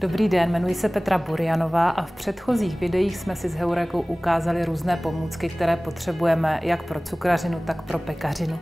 Dobrý den, jmenuji se Petra Burjanová a v předchozích videích jsme si s Heurekou ukázali různé pomůcky, které potřebujeme jak pro cukrařinu, tak pro pekařinu.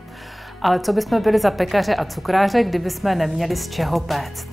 Ale co bychom byli za pekaře a cukráře, kdyby jsme neměli z čeho péct?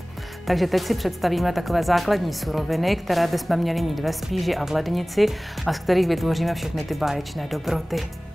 Takže teď si představíme takové základní suroviny, které bychom měli mít ve spíži a v lednici a z kterých vytvoříme všechny ty báječné dobroty.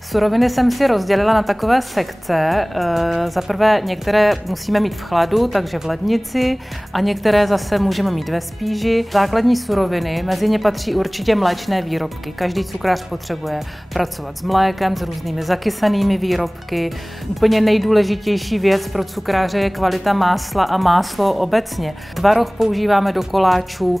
Suroviny jsem si rozdělila na takové sekce. Eh, za prvé některé musíme mít v chladu, takže v lednici, a některé zase můžeme mít ve spíži. Základní suroviny, mezi ně patří určitě mléčné výrobky. Každý cukrář potřebuje pracovat s mlékem, s různými zakysanými výrobky. Úplně nejdůležitější věc pro cukráře je kvalita másla a máslo obecně. Tvaroh používáme do koláčů.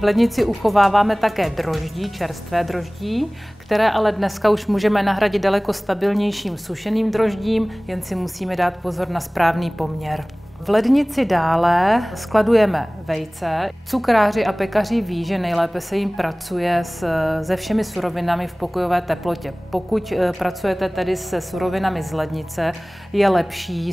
V lednici uchováváme také droždí, čerstvé droždí, které ale dneska už můžeme nahradit daleko stabilnějším sušeným droždím, jen si musíme dát pozor na správný poměr. V lednici dále skladujeme vejce. Cukráři a pekaři ví, že nejlépe se jim pracuje s, se všemi surovinami v pokojové teplotě. Pokud eh, pracujete tedy se surovinami z lednice, je lepší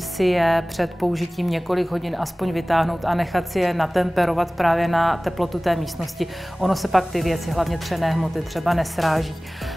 si je před použitím několik hodin aspoň vytáhnout a nechat si je natemperovat právě na teplotu té místnosti. Ono se pak ty věci, hlavně třené hmoty, třeba nesráží.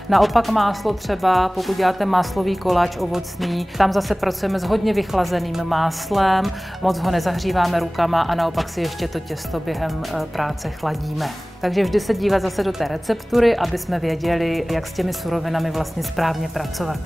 Naopak máslo třeba, pokud děláte máslový koláč ovocný, tam zase pracujeme s hodně vychlazeným máslem, moc ho nezahříváme rukama a naopak si ještě to těsto během eh, práce chladíme. Takže vždy se dívat zase do té receptury, aby jsme věděli, jak s těmi surovinami vlastně správně pracovat.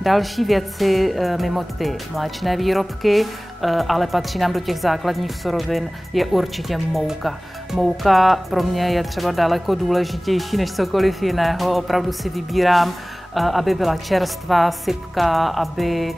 Další věci eh, mimo ty mléčné výrobky, eh, ale patří nám do těch základních surovin, je určitě mouka. Mouka pro mě je třeba daleko důležitější než cokoliv jiného. Opravdu si vybírám aby byla čerstvá, sypká, aby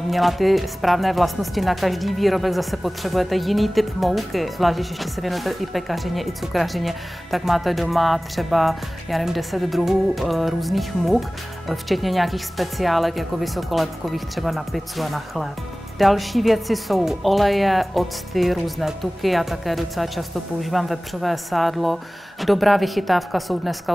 měla ty správné vlastnosti. Na každý výrobek zase potřebujete jiný typ mouky. Zvlášť, když ještě se věnujete i pekařině, i cukrařině, tak máte doma třeba, já nevím, 10 druhů eh, různých muk, včetně nějakých speciálek, jako vysokolepkových třeba na pizzu a na chléb. Další věci jsou oleje, octy, různé tuky. Já také docela často používám vepřové sádlo. Dobrá vychytávka jsou dneska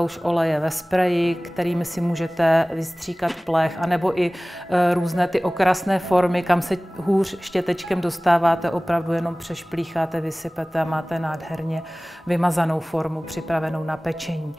už oleje ve spreji, kterými si můžete vystříkat plech, anebo i e, různé ty okrasné formy, kam se hůř štětečkem dostáváte, opravdu jenom přešplícháte, vysypete a máte nádherně vymazanou formu připravenou na pečení.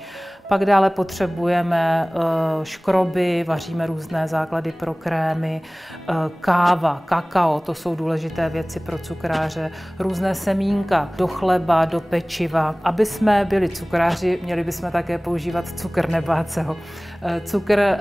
Pak dále potřebujeme e, škroby, vaříme různé základy pro krémy, e, káva, kakao, to jsou důležité věci pro cukráře, různé semínka do chleba, do pečiva. Aby jsme byli cukráři, měli bychom také používat cukr nebáceho. Eh, cukr eh,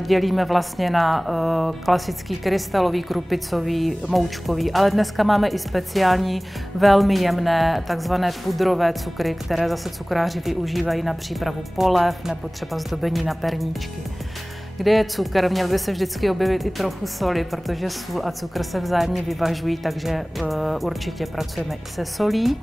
dělíme vlastně na eh, klasický krystalový, krupicový, moučkový, ale dneska máme i speciální, velmi jemné, takzvané pudrové cukry, které zase cukráři využívají na přípravu polev nebo třeba zdobení na perníčky. Kde je cukr, měl by se vždycky objevit i trochu soli, protože sůl a cukr se vzájemně vyvažují, takže určitě pracujeme i se solí.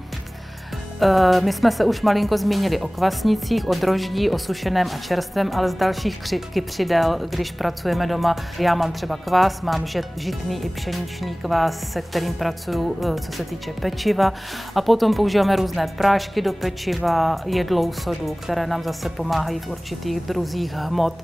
My jsme se už malinko zmínili o kvasnicích, o droždí, o sušeném a čerstvém, ale z dalších kypřidel, když pracujeme doma, já mám třeba kvás, mám žitný i pšeničný kvás, se kterým pracuju, eh, co se týče pečiva. A potom používáme různé prášky do pečiva, jedlou sodu, které nám zase pomáhají v určitých druzích hmot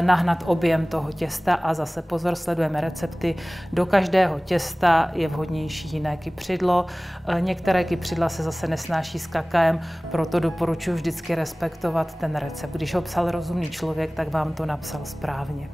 nahnat objem toho těsta a zase pozor, sledujeme recepty. Do každého těsta je vhodnější jiné kypřidlo. Eh, některé kypřidla se zase nesnáší s kakaem, proto doporučuji vždycky respektovat ten recept. Když ho psal rozumný člověk, tak vám to napsal správně.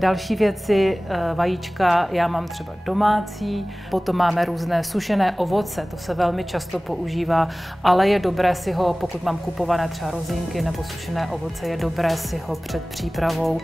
Další věci, eh, vajíčka, já mám třeba domácí, potom máme různé sušené ovoce, to se velmi často používá, ale je dobré si ho, pokud mám kupované třeba rozinky nebo sušené ovoce, je dobré si ho před přípravou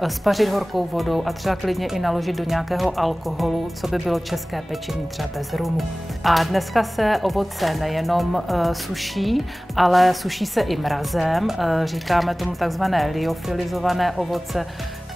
eh, spařit horkou vodou a třeba klidně i naložit do nějakého alkoholu, co by bylo české pečení, třeba bez rumu. A dneska se ovoce nejenom uh, suší, ale suší se i mrazem, říkáme tomu takzvané liofilizované ovoce,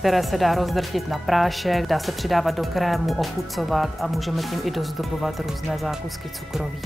které se dá rozdrtit na prášek, dá se přidávat do krému, ochucovat a můžeme tím i dozdobovat různé zákusky cukroví.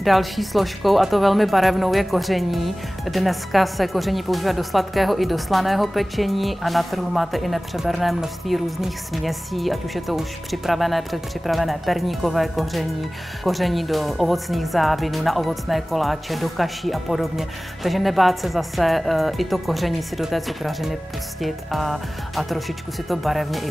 Další složkou, a to velmi barevnou, je koření. Dneska se koření používá do sladkého i do slaného pečení a na trhu máte i nepřeberné množství různých směsí, ať už je to už připravené, předpřipravené perníkové koření, koření do ovocných závinů, na ovocné koláče, do kaší a podobně. Takže nebát se zase eh, i to koření si do té cukrařiny pustit a, a trošičku si to barevně i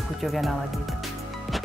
chuťově naladit.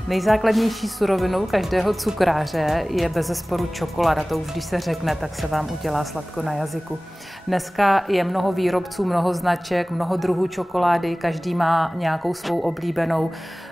Nejzákladnější surovinou každého cukráře je bezesporu čokoláda. To už když se řekne, tak se vám udělá sladko na jazyku. Dneska je mnoho výrobců, mnoho značek, mnoho druhů čokolády, každý má nějakou svou oblíbenou.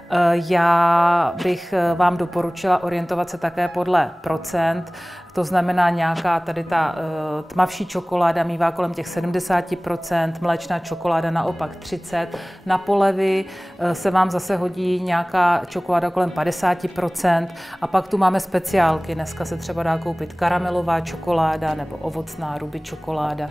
Eh, já bych eh, vám doporučila orientovat se také podle procent. To znamená, nějaká tady ta uh, tmavší čokoláda mývá kolem těch 70%, mléčná čokoláda naopak 30%. Na polevy uh, se vám zase hodí nějaká čokoláda kolem 50%. A pak tu máme speciálky. Dneska se třeba dá koupit karamelová čokoláda nebo ovocná ruby čokoláda.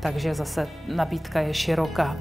Takže zase nabídka je široká.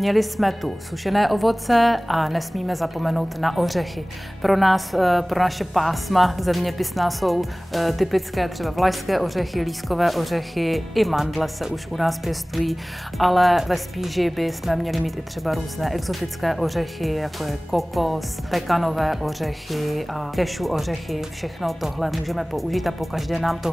Měli jsme tu sušené ovoce a nesmíme zapomenout na ořechy. Pro nás, eh, pro naše pásma zeměpisná jsou eh, typické třeba vlašské ořechy, lískové ořechy, i mandle se už u nás pěstují, ale ve spíži by jsme měli mít i třeba různé exotické ořechy, jako je kokos, pekanové ořechy a kešu ořechy. Všechno tohle můžeme použít a po každé nám to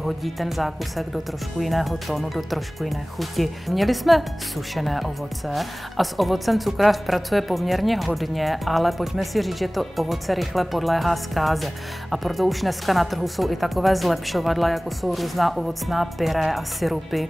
hodí ten zákusek do trošku jiného tónu, do trošku jiné chuti. Měli jsme sušené ovoce a ovocem cukrář pracuje poměrně hodně, ale pojďme si říct, že to ovoce rychle podléhá zkáze. A proto už dneska na trhu jsou i takové zlepšovadla, jako jsou různá ovocná pyré a syrupy.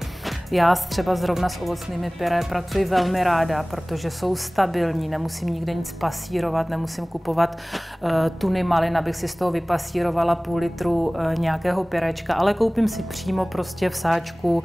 Já třeba zrovna s ovocnými pyré pracuji velmi ráda, protože jsou stabilní, nemusím nikde nic pasírovat, nemusím kupovat uh, tuny malin, abych si z toho vypasírovala půl litru uh, nějakého pyrečka, ale koupím si přímo prostě v sáčku uh,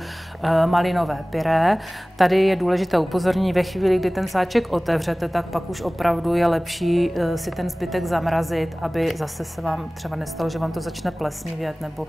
malinové pyré. Tady je důležité upozornění ve chvíli, kdy ten sáček otevřete, tak pak už opravdu je lepší si ten zbytek zamrazit, aby zase se vám třeba nestalo, že vám to začne plesnivět nebo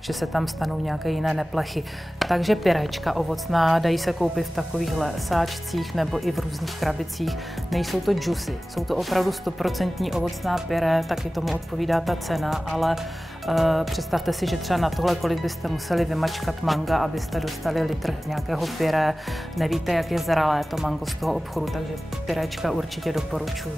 že se tam stanou nějaké jiné neplechy. Takže pyrečka ovocná, dají se koupit v takovýchhle sáčcích nebo i v různých krabicích. Nejsou to džusy, jsou to opravdu stoprocentní ovocná pyré, taky tomu odpovídá ta cena, ale uh, představte si, že třeba na tohle, kolik byste museli vymačkat manga, abyste dostali litr nějakého pyré. Nevíte, jak je zralé to mango z toho obchodu, takže pyréčka určitě doporučuji.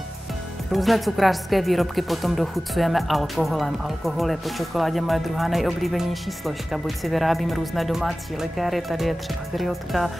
Různé cukrářské výrobky potom dochucujeme alkoholem. Alkohol je po čokoládě moje druhá nejoblíbenější složka. Buď si vyrábím různé domácí likéry, tady je třeba griotka,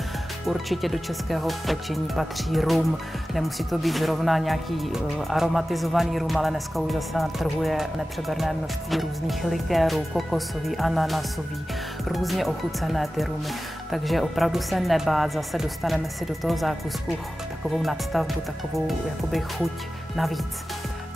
určitě do českého pečení patří rum. Nemusí to být zrovna nějaký uh, aromatizovaný rum, ale dneska už zase na trhu je nepřeberné množství různých likérů, kokosový, ananasový, různě ochucené ty rumy. Takže opravdu se nebát, zase dostaneme si do toho zákusku takovou nadstavbu, takovou jakoby chuť navíc.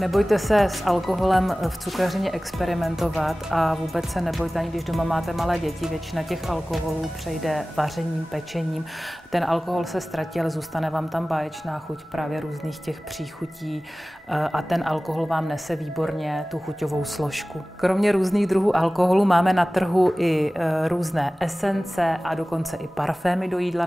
Nebojte se s alkoholem v cukrařině experimentovat a vůbec se nebojte, ani když doma máte malé děti, většina těch alkoholů přejde vařením, pečením. Ten alkohol se ztratí, ale zůstane vám tam báječná chuť právě různých těch příchutí eh, a ten alkohol vám nese výborně tu chuťovou složku. Kromě různých druhů alkoholu máme na trhu i eh, různé esence a dokonce i parfémy do jídla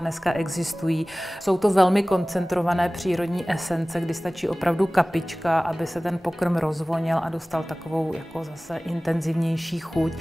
dneska existují. Jsou to velmi koncentrované přírodní esence, kdy stačí opravdu kapička, aby se ten pokrm rozvonil a dostal takovou jako zase intenzivnější chuť.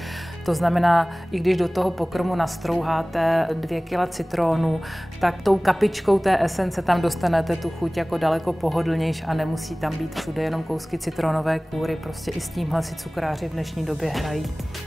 To znamená, i když do toho pokrmu nastrouháte dvě kila citrónu, tak tou kapičkou té esence tam dostanete tu chuť jako daleko pohodlnější a nemusí tam být všude jenom kousky citronové kůry. Prostě i s tímhle si cukráři v dnešní době hrají.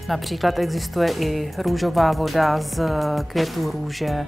Například existuje i růžová voda z květů růže,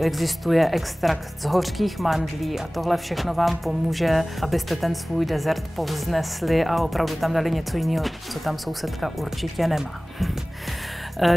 existuje extrakt z hořkých mandlí a tohle všechno vám pomůže, abyste ten svůj dezert povznesli vznesli a opravdu tam dali něco jiného, co tam sousedka určitě nemá.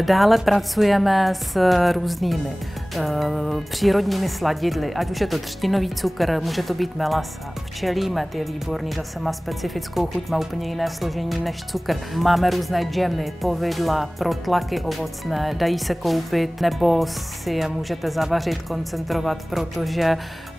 Dále pracujeme s různými Eh, přírodními sladidly, ať už je to třtinový cukr, může to být melasa. Včelí med je výborný, zase má specifickou chuť, má úplně jiné složení než cukr. Máme různé džemy, povidla, protlaky ovocné, dají se koupit, nebo si je můžete zavařit, koncentrovat, protože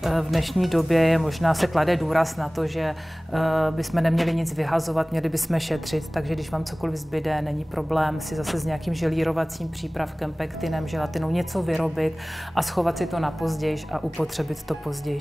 eh, v dnešní době je možná se klade důraz na to, že eh, bychom neměli nic vyhazovat, měli bychom šetřit, takže když vám cokoliv zbyde, není problém si zase s nějakým želírovacím přípravkem, pektinem, želatinou něco vyrobit a schovat si to na později a upotřebit to později.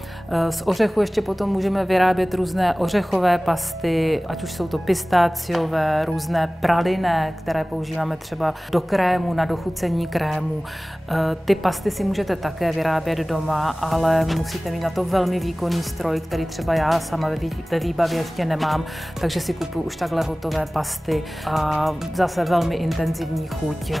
Z ořechu ještě potom můžeme vyrábět různé ořechové pasty, ať už jsou to pistáciové, různé praliné, které používáme třeba do krému, na dochucení krému. Eh, ty pasty si můžete také vyrábět doma, ale musíte mít na to velmi výkonný stroj, který třeba já sama ve výbavě ještě nemám, takže si kupuju už takhle hotové pasty a zase velmi intenzivní chuť, eh,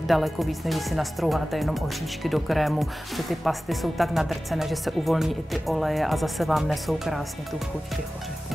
daleko víc, než si nastrouháte jenom oříšky do krému, protože ty pasty jsou tak nadrcené, že se uvolní i oleje a zase vám nesou krásně tu chuť těch ořechů.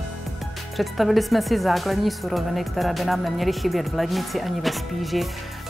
Představili jsme si základní suroviny, které by nám neměly chybět v lednici ani ve spíži.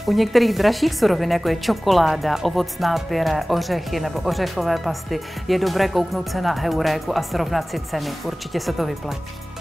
U některých dražších surovin, jako je čokoláda, ovocná pyré, ořechy nebo ořechové pasty, je dobré kouknout se na heuréku a srovnat si ceny. Určitě se to vyplatí.